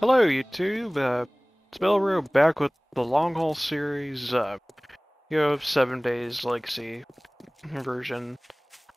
Hello YouTube, uh, Spellro back with the long haul series, uh, you know, seven days legacy version.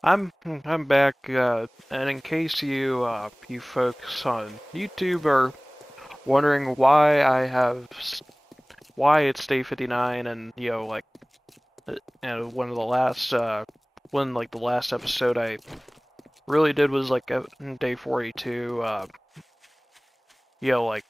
I'm I'm back, uh, and in case you uh, you folks on YouTube are wondering why I have why it's day 59 and you know like uh, and one of the last uh when like the last episode I really did was like day 42 uh you know like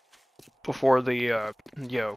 before the uh you know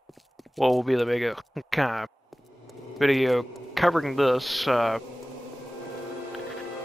what will be the big uh, kind of video covering this uh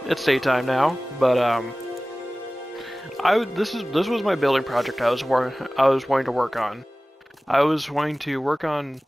it's daytime now but um I this is this was my building project I was I was wanting to work on. I was wanting to work on,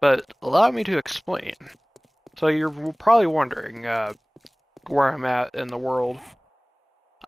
but allow me to explain. So you're probably wondering uh, where I'm at in the world.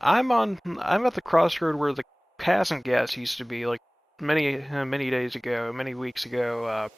I'm on I'm at the crossroad where the passing gas used to be, like many uh, many days ago, many weeks ago. Uh,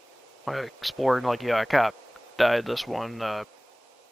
I explored like yeah, I of died this one uh,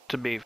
to be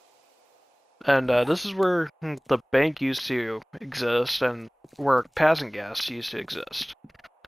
and uh, this is where the bank used to exist and where passing gas used to exist.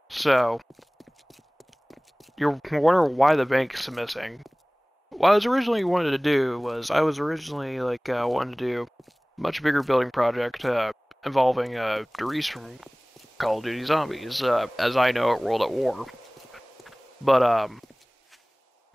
So, you're wondering why the bank's missing. What I was originally wanted to do was, I was originally like uh, wanting to do a much bigger building project uh, involving uh, Der Riese from Call of Duty Zombies, uh, as I know it, World at War. But um,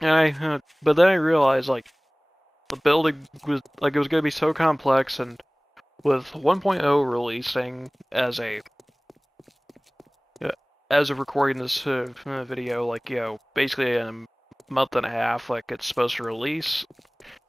I, uh, but then I realized like the building was like it was going to be so complex and with 1.0 releasing as a as of recording this uh, video like you know basically a month and a half like it's supposed to release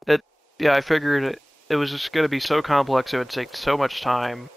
it yeah i figured it, it was just going to be so complex it would take so much time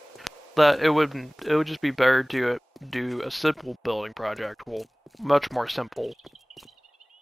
that it would it would just be better to do a simple building project well much more simple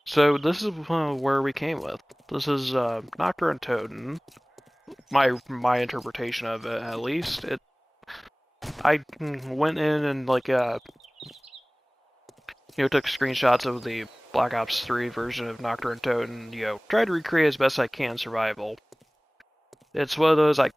so this is uh, where we came with. This is uh, Nacht der Untoten. My my interpretation of it, at least. It. I went in and like uh, you know, took screenshots of the Black Ops 3 version of Nacht der Untoten. You know, tried to recreate as best I can survival. It's one of those like,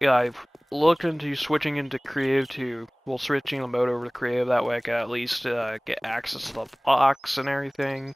I've looked into switching into creative to well, switching the mode over to creative. That way, I can at least uh, get access to the box and everything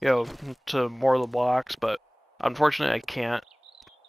you know, to more of the blocks, but unfortunately I can't.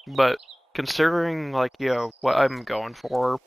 But considering, like, you know, what I'm going for,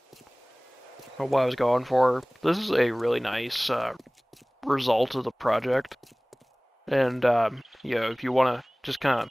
or what I was going for, this is a really nice uh, result of the project. And, um, you know, if you want to just kind of,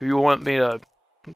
if you want me to,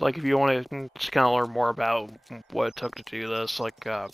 like, if you want to just kind of learn more about what it took to do this, like, uh,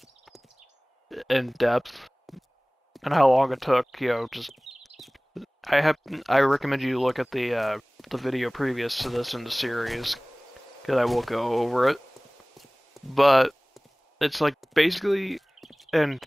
in depth, and how long it took, you know, just I have I recommend you look at the uh, the video previous to this in the series, because I will go over it. But it's like basically, and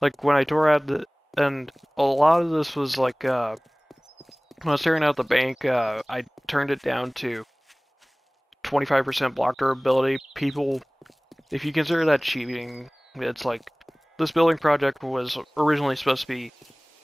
like when I tore out the and a lot of this was like uh, when I was tearing out the bank, uh, I turned it down to 25% block durability. People, if you consider that cheating, it's like this building project was originally supposed to be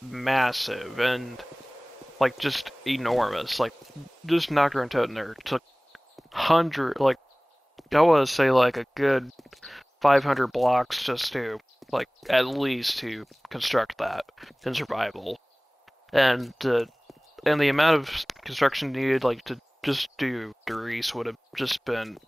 massive and like just enormous. Like just Nacht der Untoten there took hundred like I want to say like a good 500 blocks just to like at least to construct that in survival, and uh, and the amount of construction needed like to just do Der Riese would have just been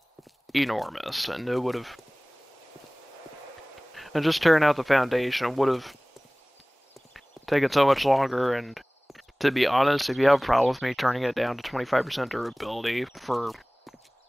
enormous, and it would have and just tearing out the foundation would have taken so much longer. And to be honest, if you have a problem with me turning it down to 25% durability for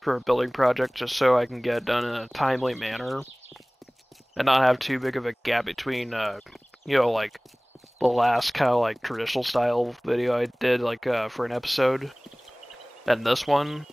for a building project, just so I can get it done in a timely manner, and not have too big of a gap between, uh, you know, like the last kind of like traditional style video I did, like uh, for an episode, and this one.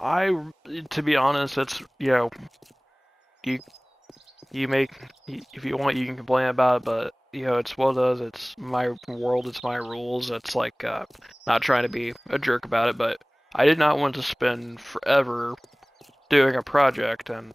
I, to be honest, it's you know, you you make if you want, you can complain about it, but you know, it's one of those, it's my world, it's my rules. It's like, uh, not trying to be a jerk about it, but I did not want to spend forever doing a project, and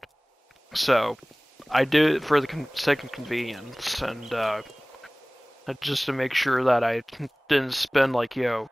so I did it for the con sake of convenience, and, uh, just to make sure that I didn't spend, like, you know,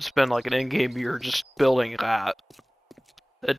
spend like an in-game year just building that. It,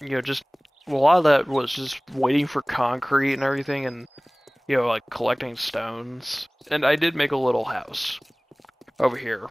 you know, just a lot of that was just waiting for concrete and everything, and you know, like collecting stones. And I did make a little house over here,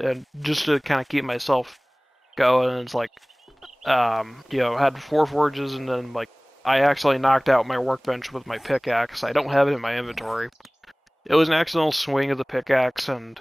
and just to kind of keep myself going. It's like, um, you know, had four forges, and then like I actually knocked out my workbench with my pickaxe. I don't have it in my inventory. It was an accidental swing of the pickaxe, and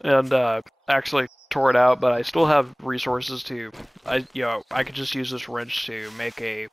and uh, actually tore it out, but I still have resources to, I you know, I could just use this wrench to make a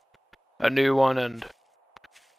a new one and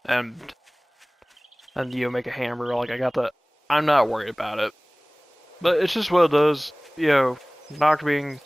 and and you know make a hammer. Like I got the, I'm not worried about it, but it's just one of those, you know, not being.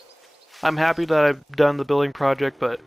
I'm happy that I've done the building project, but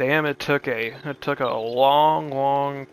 damn, it took a it took a long, long,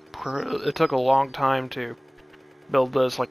it took a long time to build this. Like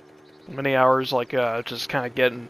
many hours, like uh, just kind of getting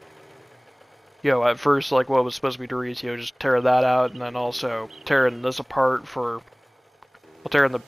you know, at first, like, what was supposed to be Doritos, you know, just tear that out, and then also tearing this apart for, well, tearing the,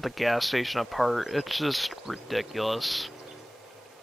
the gas station apart. It's just ridiculous.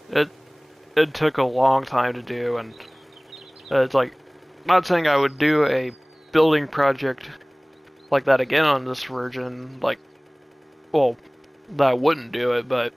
It, it took a long time to do, and it's like, not saying I would do a building project like that again on this version, like, well, that wouldn't do it, but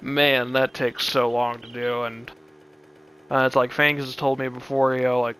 man, that takes so long to do, and uh, it's like Fangs has told me before, you know, like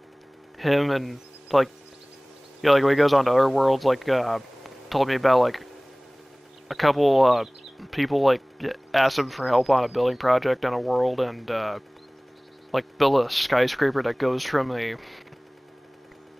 him and like, you know, like when he goes on to other worlds, like uh, told me about like a couple uh, people like asked him for help on a building project in a world and uh, like build a skyscraper that goes from the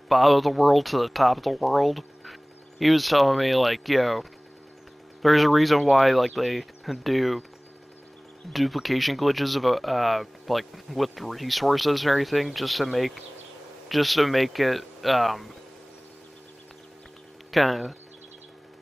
bottom of the world to the top of the world. He was telling me like, yo, there's a reason why like they do duplication glitches of uh, like with resources and everything just to make just to make it um, kind of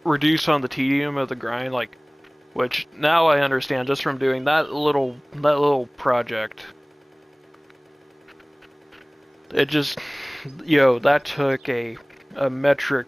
reduce on the tedium of the grind like which now I understand just from doing that little that little project. It just yo know that took a a metric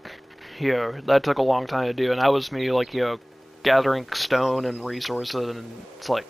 you know that took a long time to do and that was me like you know gathering stone and resources and it's like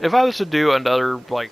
if I was to do another like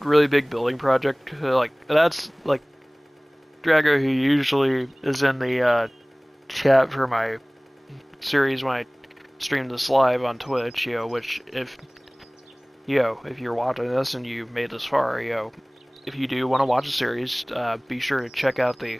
really big building project, like that's like Drago, who usually is in the uh, chat for my series when I stream this live on Twitch, you know, which if you know, if you're watching this and you've made this far, you know, if you do want to watch a series, uh, be sure to check out the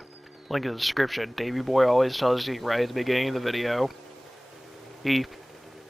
link in the description. Davey Boy always tells you right at the beginning of the video. He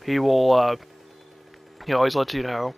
he will uh, he always lets you know.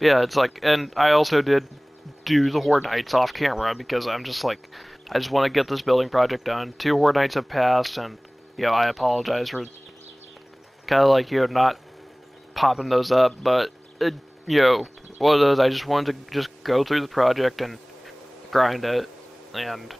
Yeah, it's like, and I also did do the Horde Nights off camera because I'm just like, I just want to get this building project done. Two Horde Nights have passed, and, you know, I apologize for kind of like, you know, not popping those up, but, it, you know, one of those, I just wanted to just go through the project and grind it, and,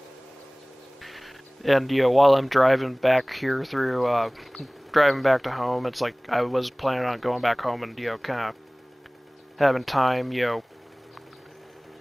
and, you know, while I'm driving back here through, uh, driving back to home, it's like I was planning on going back home and, you know, kind of having time, you know,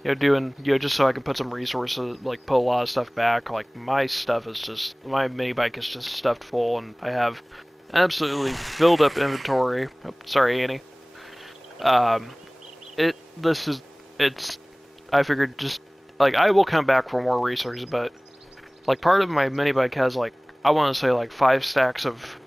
you know, doing, you know, just so I can put some resources, like, put a lot of stuff back. Like, my stuff is just, my mini bike is just stuffed full, and I have absolutely filled up inventory. Oh, sorry, Annie. Um, it, this is, it's, I figured just, like, I will come back for more resources, but, like, part of my mini bike has, like, I want to say, like, five stacks of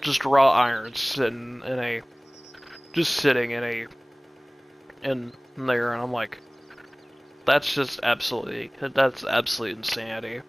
just raw iron sitting in a just sitting in a in there and I'm like that's just absolutely that's absolute insanity.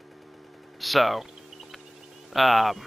So um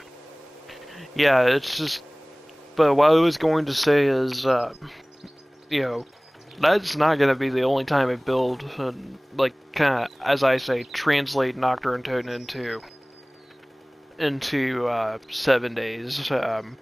yeah, it's just but what I was going to say is uh you know that's not going to be the only time I build and like kind of as I say translate Nocturne Toad into into uh, seven days. Um,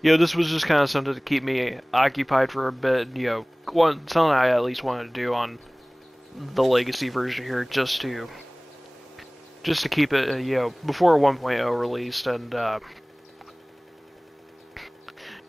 you know, this was just kind of something to keep me occupied for a bit. You know, one something I at least wanted to do on the legacy version here, just to just to keep it, uh, you know, before 1.0 released, and uh,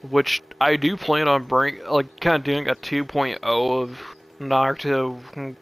which I do plan on bring, like, kind of doing a 2.0 of Naruto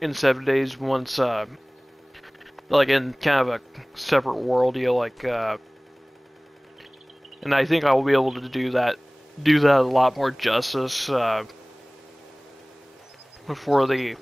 in seven days once. Uh, like in kind of a separate world deal, like, uh, and I think I will be able to do that, do that a lot more justice, uh, for the,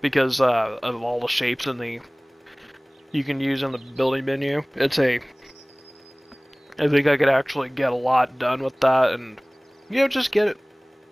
because, uh, of all the shapes in the, you you can use in the building menu. It's a I think I could actually get a lot done with that and you know just get it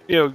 you know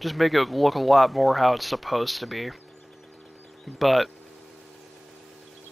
just make it look a lot more how it's supposed to be. But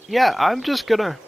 yeah, I'm just gonna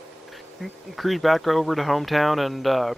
cruise back over to hometown and uh,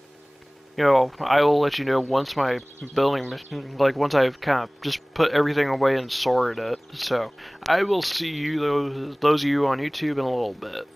you know I will let you know once my building like once I've kind of just put everything away and sorted it. So I will see you those those of you on YouTube in a little bit.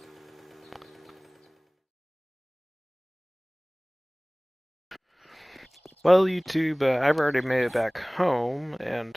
Well, YouTube, uh, I've already made it back home, and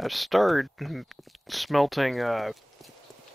I've started smelting, uh,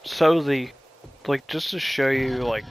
so the, like, just to show you, like,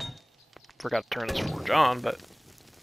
forgot to turn this forge on, but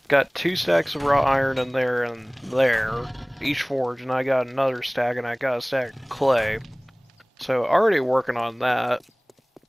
got two stacks of raw iron in there and there, each forge, and I got another stack, and I got a stack of clay. So, already working on that.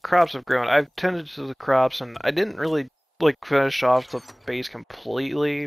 Crops have grown. I've tended to the crops, and I didn't really, like, finish off the base completely,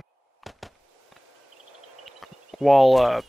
while uh,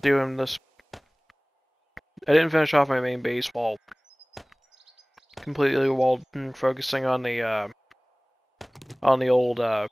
doing this. I didn't finish off my main base while completely while focusing on the uh, on the old uh,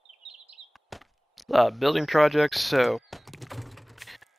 uh, building projects. So,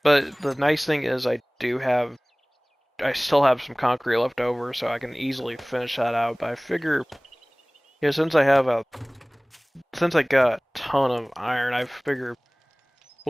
but the nice thing is I do have I still have some concrete left over, so I can easily finish that out. But I figure, yeah, since I have a since I got a ton of iron, I figure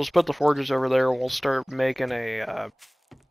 We'll just put the forges over there. And we'll start making a. Uh,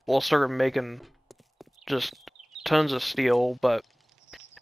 we'll start making just tons of steel. But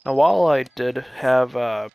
now, while I did have, uh,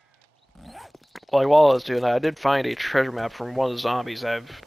like while I was doing that, I did find a treasure map from one of the zombies I've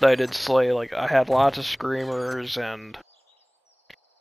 that I did slay. Like I had lots of screamers, and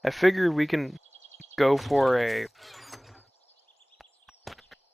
I figured we can go for a.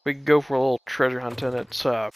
We can go for a little treasure hunt, and it's uh,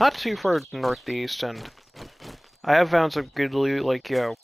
not too far northeast, and I have found some good loot, like, you know,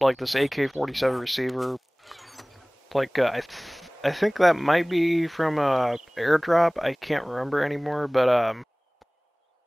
like this AK-47 receiver. Like, uh, I, th I think that might be from a airdrop. I can't remember anymore, but, um,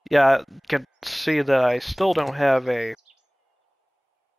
yeah, I can see that I still don't have a,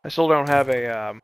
I still don't have a, um,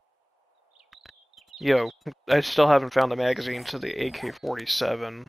know, I still haven't found the magazine to the AK-47.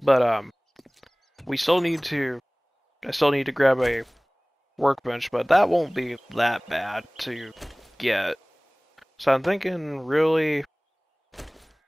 But, um, we still need to, I still need to grab a workbench, but that won't be that bad to get. So I'm thinking really,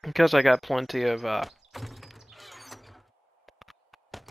because I got plenty of, uh,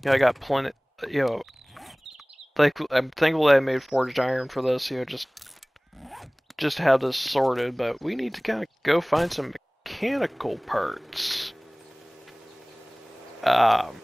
yeah, I got plenty, you know, like, I'm thankful that I made forged iron for this, you know, just, just have this sorted, but we need to kind of go find some mechanical parts. Um,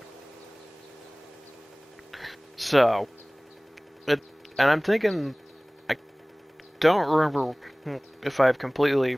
so, and I'm thinking, I don't remember if I've completely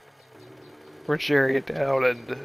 wrenched it down and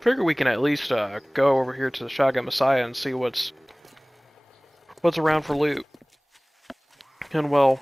figure we can at least uh, go over here to the Shotgun Messiah and see what's what's around for loot. And well,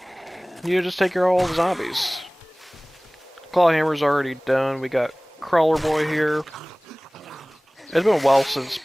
you just take care of all the zombies. Clawhammer's already done. We got Crawler Boy here. It's been a while since,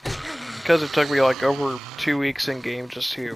because it took me like over two weeks in game just to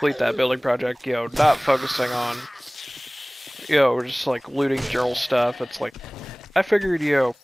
complete that building project, know, not focusing on, you know, just like looting journal stuff. It's like, I figured, you know,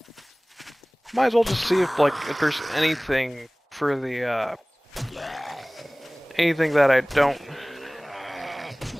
might as well just see if like, if there's anything for the, uh, anything that I don't,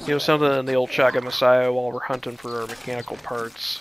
you know, something in the old Shotgun Messiah while we're hunting for our mechanical parts.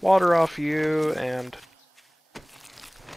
Water off you, and,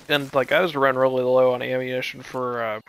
and like, I was running really low on ammunition for, uh,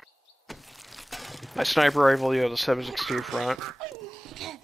my sniper rifle, you have the 7.62 front.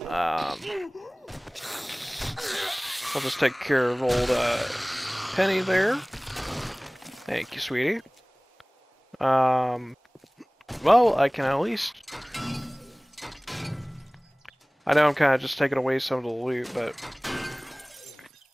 Um, I'll just take care of old uh, Penny there. Thank you, sweetie. Um, well, I can at least... I know I'm kind of just taking away some of the loot, but...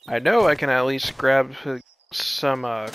I know I can at least grab some, uh...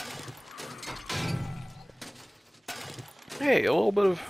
Hey, a little bit of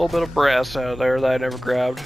little bit of brass out of there that I never grabbed.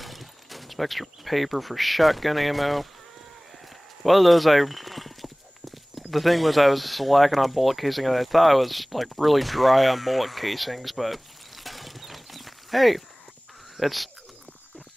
Some extra paper for shotgun ammo. One of those I... The thing was I was slacking on bullet casing and I thought I was like really dry on bullet casings, but... Hey! It's...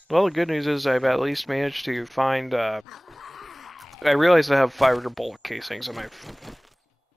Well, the good news is I've at least managed to find, uh... I realized I have 500 bullet casings in my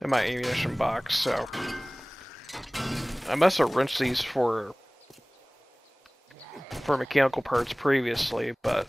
in my ammunition box, so I must have rinsed these for for mechanical parts previously, but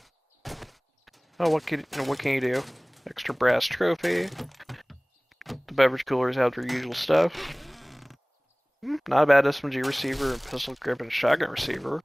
oh, what can what can you do? Extra brass trophy. The beverage coolers have their usual stuff. Hmm, not a bad SMG receiver, pistol grip, and shotgun receiver.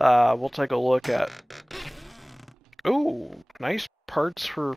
Uh, we'll take a look at. Ooh, nice parts for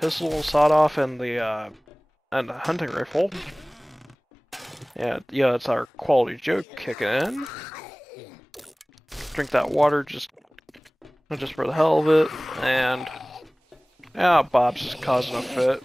pistol, sawed off, and the uh, and the hunting rifle. Yeah, yeah, that's our quality joke kicking in. Drink that water just just for the hell of it, and ah, Bob's just causing a fit.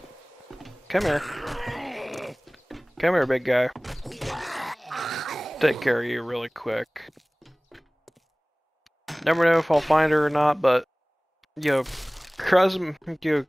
Come here. Come here, big guy. Take care of you really quick. Never know if I'll find her or not, but you know, Cresm, you know,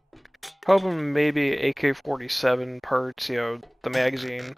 hoping maybe AK-47 parts, you know, the magazine.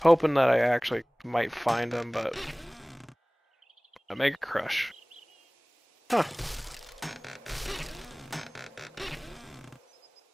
Hoping that I actually might find them, but I make a crush. Huh.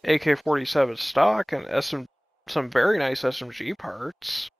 AK-47 stock and SM some very nice SMG parts.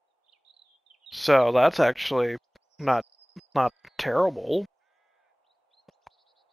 So that's actually not not terrible.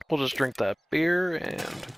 We'll just drink that beer and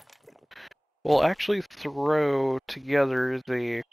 we'll actually throw together the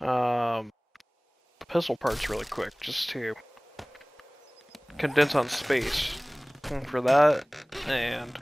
um the pistol parts really quick just to condense on space for that and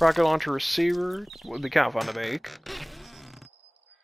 rocket launcher receiver would be kind of fun to make.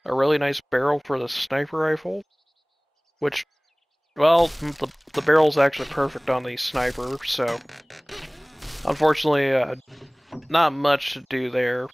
A really nice barrel for the sniper rifle, which, well, the, the barrel's actually perfect on the sniper, so unfortunately, uh, not much to do there.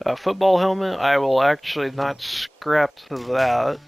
A football helmet, I will actually not scrap that.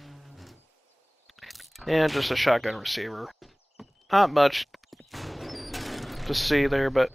And just a shotgun receiver. Not much to see there, but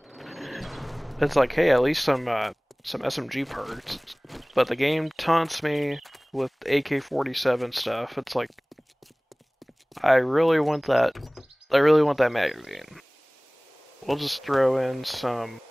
it's like, hey, at least some uh, some SMG parts. But the game taunts me with AK-47 stuff. It's like, I really want that. I really want that magazine. We'll just throw in some.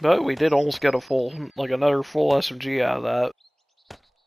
But we did almost get a full, like another full SMG out of that.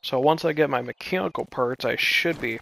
So once I get my mechanical parts, I should be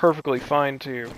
perfectly fine too.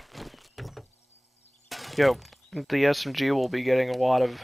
Yo, the SMG will be getting a lot of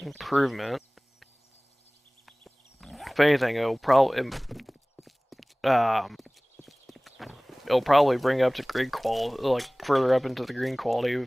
improvement. If anything, it'll probably um, it'll probably bring up to green quality, like further up into the green quality.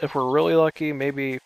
If we're really lucky, maybe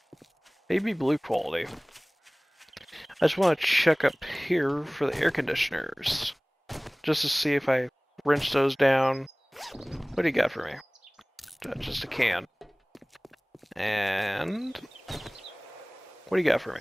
maybe blue quality. I just want to check up here for the air conditioners, just to see if I wrench those down. What do you got for me? Just a can. And what do you got for me?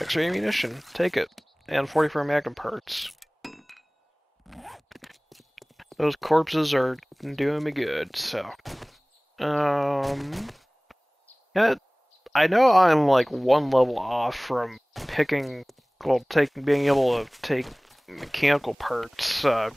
Extra ammunition. Take it. And 44 magnum parts. Those corpses are doing me good, so. Um. Yeah, I know I'm like one level off from picking, well, taking, being able to take mechanical parts uh,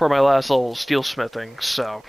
for my last little steel smithing, so.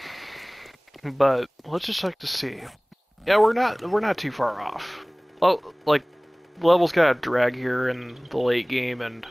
But let's just check to see. Yeah, we're not we're not too far off. Well, like levels kind of drag here in the late game, and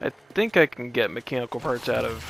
I think I can get mechanical parts out of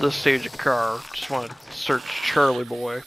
the stage of car. Just want to search Charlie Boy.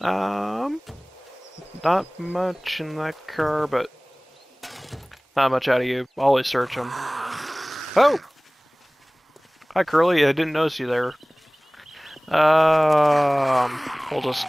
Um, not much in that car, but not much out of you. Always search them. Oh! Hi, Curly. I didn't notice you there. Um, we'll just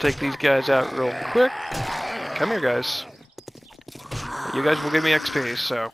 take these guys out real quick. Come here, guys. You guys will give me XP, so...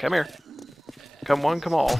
Come here. Come one, come all.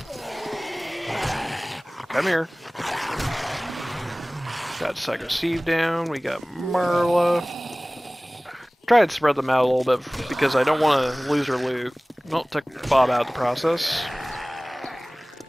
Come here. Got Psycho Steve down, we got Marla. Try to spread them out a little bit because I don't want to lose her loot. Don't take Bob out of the process.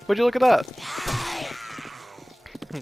Would you look at that?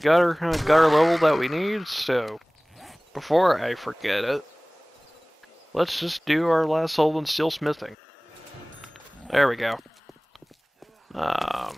Got our, uh, got our level that we need, so before I forget it, let's just do our last soul in steel smithing. There we go. Um,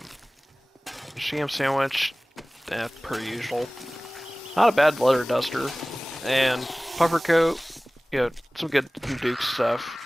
sham sandwich, eh, per usual. Not a bad leather duster, and puffer coat, you know, some good Duke stuff.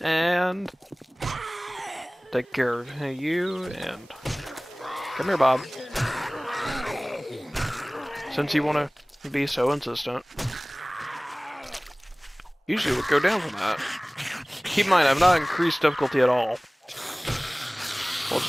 And take care of you and come here, Bob. Since you want to be so insistent. Usually would go down from that. Keep in mind, I've not increased difficulty at all. Well.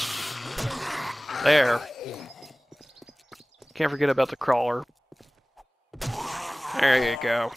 There. Can't forget about the crawler. There you go.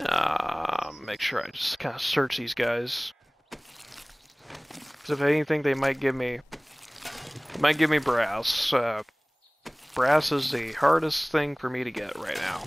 Uh, make sure I just kind of search these guys. Because if anything, they might give me... Might give me brass. Uh, brass is the hardest thing for me to get right now.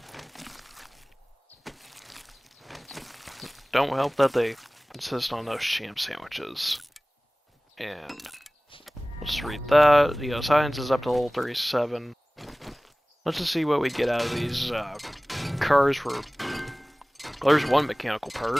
Don't help that they insist on those sham sandwiches. And let's read that. You know, science is up to level 37. Let's just see what we get out of these uh, cars for... Well, there's one mechanical part.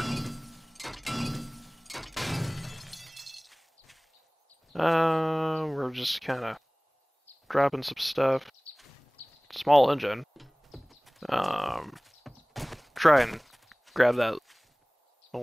Uh, we're just kind of dropping some stuff. Small engine. Um, try and grab that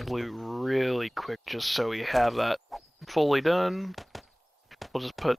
loot really quick just so we have that fully done. We'll just put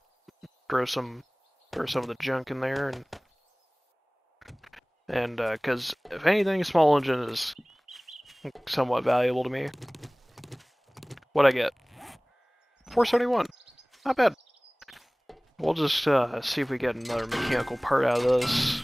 throw some throw some of the junk in there and and because uh, if anything, small engine is somewhat valuable to me. What I get? 471. Not bad. We'll just uh, see if we get another mechanical part out of this.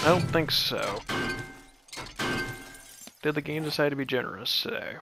I don't think so. Did the game decide to be generous today?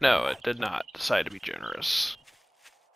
No, it did not decide to be generous.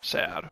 Sad.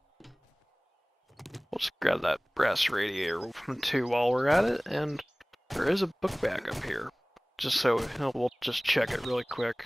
We'll just grab that brass radiator too while we're at it, and there is a book bag up here. Just so we'll just check it really quick.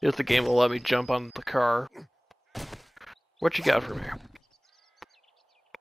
If the game will let me jump on the car. What you got for me?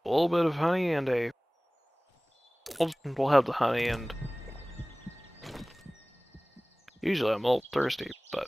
A little bit of honey and a... We'll, we'll have the honey and Usually I'm a little thirsty, but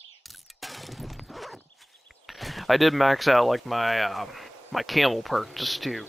I did max out like my uh, my camel perk just to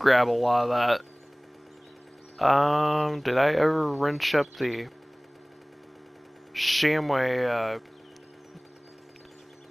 grab a lot of that. Um, did I ever wrench up the Shamway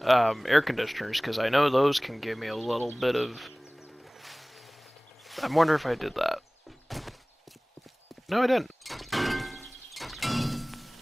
uh, um, air conditioners? Because I know those can give me a little bit of. I wonder if I did that. No, I didn't.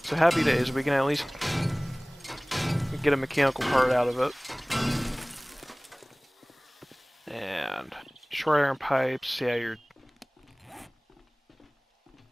So happy days, we can at least get a mechanical part out of it. And short iron pipes, yeah, you're...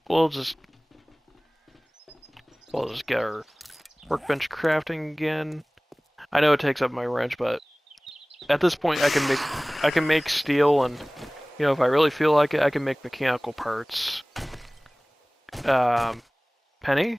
We'll just... We'll just get our workbench crafting again. I know it takes up my wrench, but at this point I can make I can make steel and you know if I really feel like it I can make mechanical parts. Um, Penny?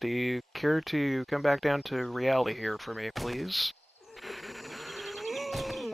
Do you care to come back down to reality here for me, please?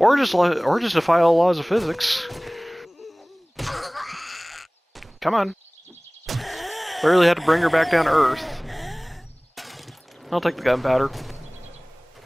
Or just or just defy all laws of physics. Come on. Literally had to bring her back down to Earth. I'll take the gunpowder.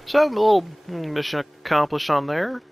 So a little mission accomplished on there.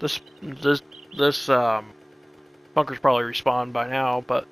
This this this um bunker's probably respawned by now, but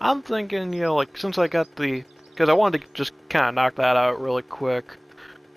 I'm thinking, you know, like since I got the because I wanted to just kind of knock that out really quick.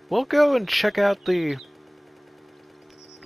We'll go and check out the...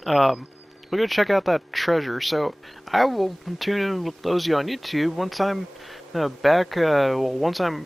Um, we'll go check out that treasure. So I will tune in with those of you on YouTube once I'm uh, back. Uh, well, once I'm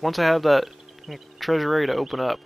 once I have that treasure ready to open up.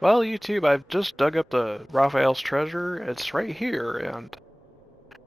Well, YouTube, I've just dug up the Raphael's treasure. It's right here, and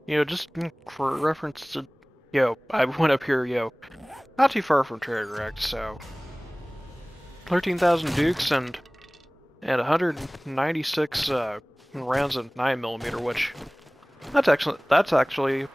you know, just for reference to, yo, I went up here, yo, not too far from Treasure X, so 13,000 Dukes and and 196 uh, rounds of 9mm, which that's excellent. That's actually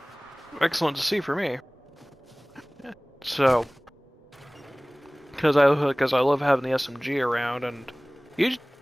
excellent to see for me. So, because I because I love having the SMG around, and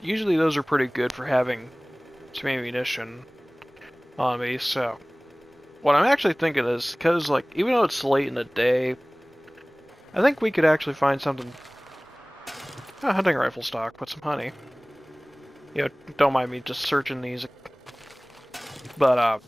usually those are pretty good for having some ammunition on me. So, what I'm actually thinking is because like even though it's late in the day, I think we could actually find something. A hunting rifle stock with some honey. You know, don't mind me just searching these. But, uh,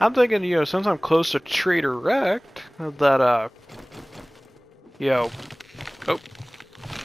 I'm thinking, you know, since I'm close to Trader Rekt, that, uh, you know, oh,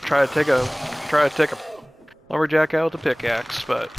try to take a, try to take a lumberjack out with a pickaxe, but,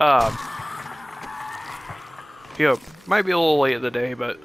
um, you know, might be a little late in the day, but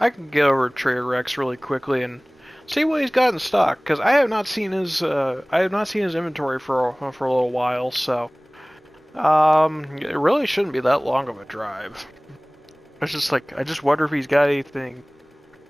I can get over Trader Rekt's really quickly and see what he's got in stock, because I have not seen his, uh, I have not seen his inventory for, for a little while, so, um, it really shouldn't be that long of a drive. It's just like, I just wonder if he's got anything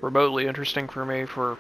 remotely interesting for me for,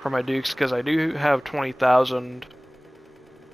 for my Dukes, because I do have 20,000.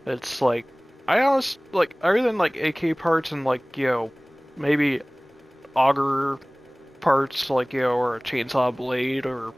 It's like, I honestly, like, other than like AK parts and like, you know, maybe auger parts, like, you know, or a chainsaw blade, or,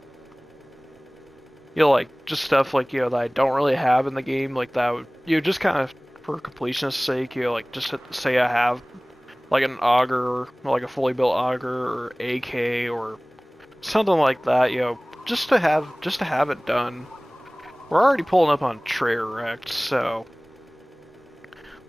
you know, like, just stuff like, you know, that I don't really have in the game, like that would, you know, just kind of for completionist sake, you know, like just say I have like an auger, like a fully built auger or AK or something like that, you know, just to have just to have it done. We're already pulling up on Rekt, so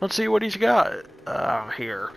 let's see what he's got uh, here.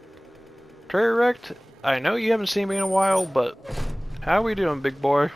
Rekt, I know you haven't seen me in a while, but how we doing, big boy?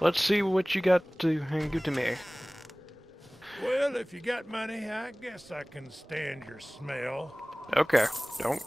Let's see what you got to give to me. Well, if you got money, I guess I can stand your smell. Okay, don't.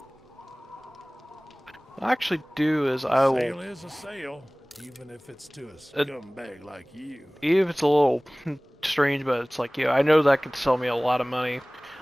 What I actually do is I will. Sale is a sale, even if it's to a scumbag uh, like you. Even if it's a little strange, but it's like, yeah, I know that could sell me a lot of money.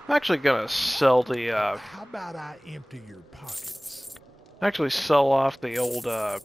I'm actually gonna sell the, uh... How about I empty your pockets? Actually sell off the old, uh...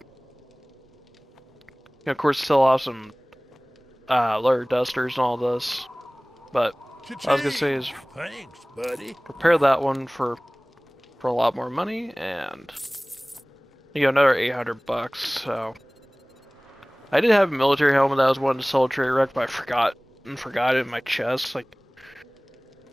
Know, of course, sell off some, uh, leather dusters and all this. But I was gonna say is thanks, buddy. Prepare that one for for a lot more money, and you got another 800 bucks. So I did have a military helmet that I was wanting to sell a Trader Rekt, but I forgot and forgot it in my chest. Like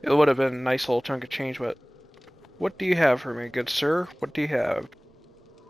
it would have been a nice little chunk of change. But what do you have for me, good sir? What do you have?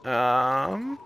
Um.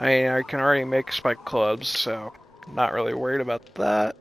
I mean, I can already make spike clubs, so not really worried about that.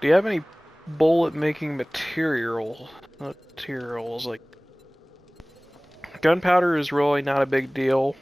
Do you have any bullet making material materials like gunpowder is really not a big deal.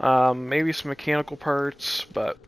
Um, maybe some mechanical parts, but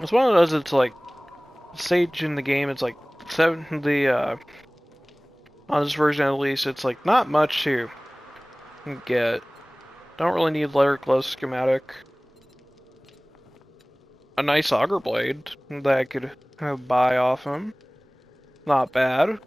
it's one of those. It's like stage in the game. It's like seven the uh, on this version at least. It's like not much to get. Don't really need letter glow schematic a nice auger blade that I could uh, buy off him. Not bad.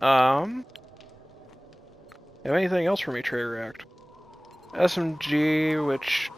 Um, have anything else for me, Trader Rekt? SMG, which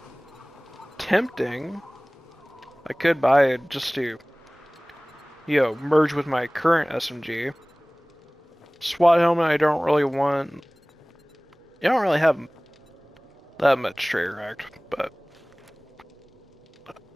tempting. I could buy it just to, you know, merge with my current SMG. SWAT helmet, I don't really want. You don't really have that much Trader Rekt, but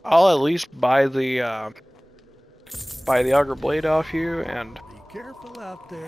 I'll at least buy the uh, buy the auger blade off you and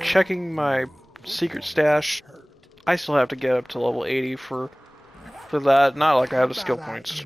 checking my secret stash. I still have to get up to level 80 for for that. Not like I have the skill points.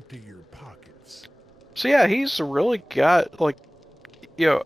So yeah, he's really got like you know.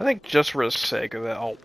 I think just for the sake of it, I'll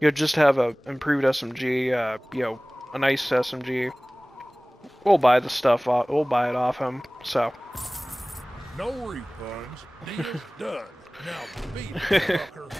you know just have a improved SMG. Uh, you know, a nice SMG. We'll buy the stuff off. We'll buy it off him. So. No refunds. Deal's done. Now beat it, fucker.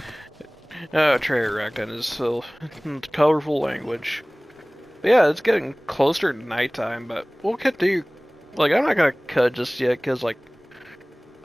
oh, Trader Raccoon is so colorful language. But yeah, it's getting closer to nighttime, but we'll get to. Like, I'm not gonna cut just yet, because, like,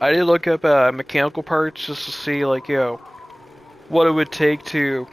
I did look up uh, mechanical parts just to see, like, you know, what it would take to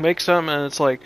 make something, and it's like,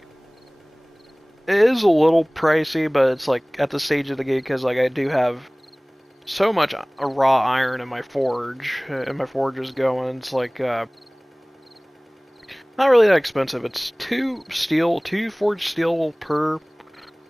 it is a little pricey, but it's like at the stage of the game because like I do have so much raw iron in my forge, uh, and my forge is going. It's like uh, not really that expensive. It's two steel, two forged steel per.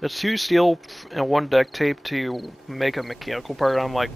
It's two steel and one duct tape to make a mechanical part. I'm like,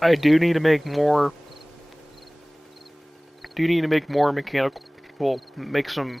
I do need to make more. Do need to make more mechanical. Well, make some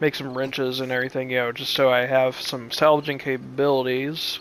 make some wrenches and everything, you know, just so I have some salvaging capabilities.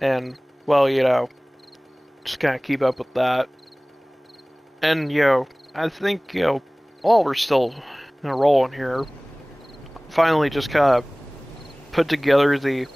And, well, you know, just kind of keep up with that. and you know, I think you know, all we're still in a roll in here, finally just kind of put together the,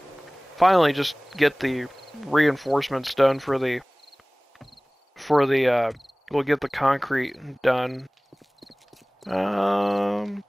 finally just get the reinforcements done for the, for the, uh, we'll get the concrete done. Um,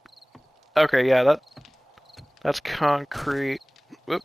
okay, yeah, that, that's concrete. Whoop.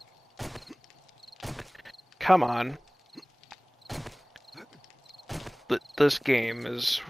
Come on. Th this game is...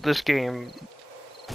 This game...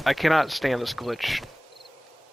I cannot stand this glitch.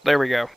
There we go.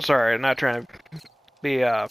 Sorry, I'm not trying to be, uh,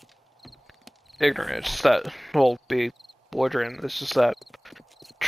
ignorant. It's that, well, be belligerent. It's just that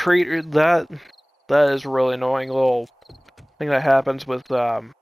treat that that is really annoying little thing that happens with um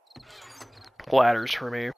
ladders for me.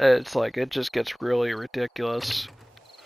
It's like it just gets really ridiculous.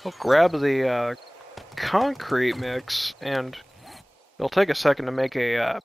I'll grab the uh, concrete mix and it'll take a second to make a uh,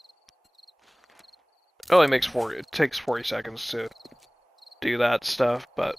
it only makes 40 it takes 40 seconds to do that stuff, but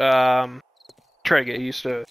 um try to get used to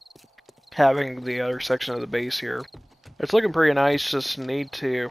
having the other section of the base here. It's looking pretty nice, just need to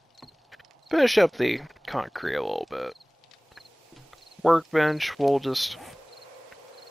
finish up the concrete a little bit. Workbench, we'll just,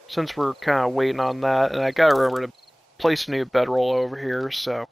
since we're kind of waiting on that, and I gotta remember to place a new bedroll over here, so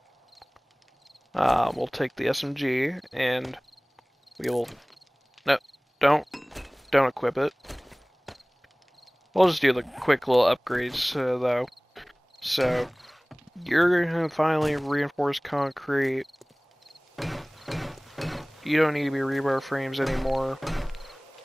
uh, we'll take the SMG and we will, no, don't, don't equip it. We'll just do the quick little upgrades uh, though. So, you're gonna finally reinforce concrete. You don't need to be rebar frames anymore.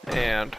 And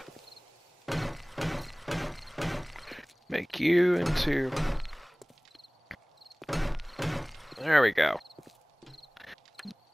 make you into there we go.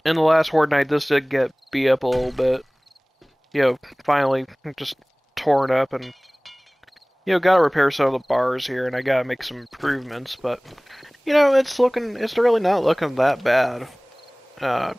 In the last Horde Night, this did get beat up a little bit. You know, finally just torn up and you know, gotta repair some of the bars here and I gotta make some improvements, but you know, it's looking, it's really not looking that bad. Uh,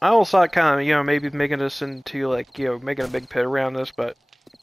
I almost thought kind of, you know, maybe making this into, like, you know, making a big pit around this, but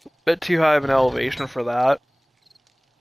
a bit too high of an elevation for that.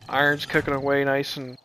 Iron's cooking away nice and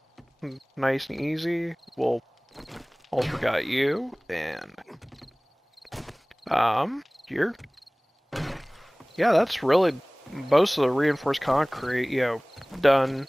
nice and easy. Well, almost forgot you, and, um, you're, yeah, that's really most of the reinforced concrete, you know, done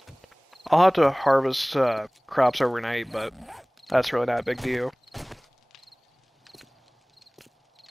I'll have to harvest uh, crops overnight, but that's really not a big deal.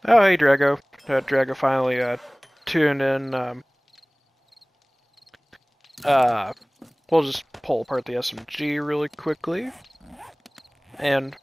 Oh, hey, Drago. Uh, Drago finally uh, tuned in. Um, uh, we'll just pull apart the SMG really quickly. And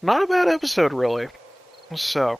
not a bad episode, really. So,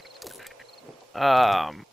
um,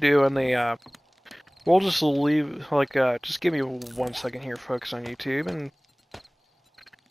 doing the uh, We'll just leave, like, uh, just give me one second here, focus on YouTube, and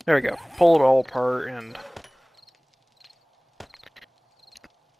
there we go. Pull it all apart, and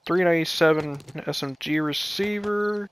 397 SMG receiver,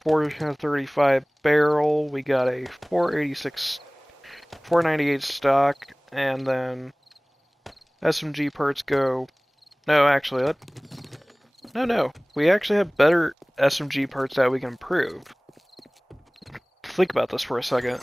435 barrel, we got a 486, 498 stock, and then SMG parts go, no, actually, that, no, no, we actually have better SMG parts that we can improve think about this for a second.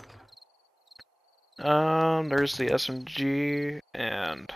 Um, there's the SMG and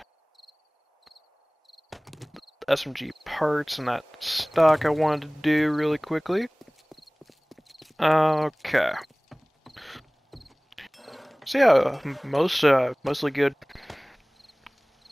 SMG parts and that stock I wanted to do really quickly. Okay. So yeah, most uh, mostly good.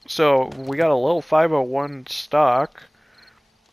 So we got a level 501 stock.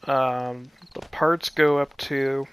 Um, the parts go up to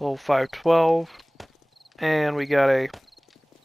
level 512 and we got a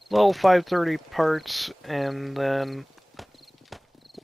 level 530 parts, and then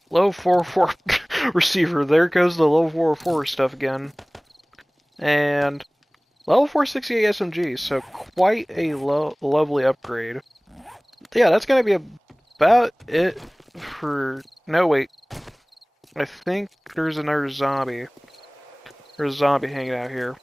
low 404 receiver. There goes the low 404 stuff again. And level 468 SMG, so quite a lo lovely upgrade. Yeah, that's going to be about it for... No, wait. I think there's another zombie. There's a zombie hanging out here.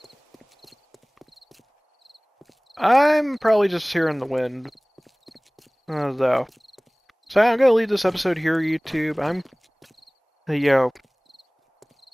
I'm probably just hearing the wind, uh, though. So I'm gonna leave this episode here, YouTube. I'm, uh, yo,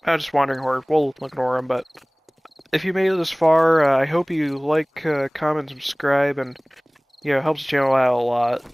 I'm just wandering horde. We'll ignore him, but if you made it this far, uh, I hope you like, uh, comment, subscribe, and you know, helps the channel out a lot.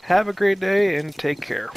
Have a great day and take care.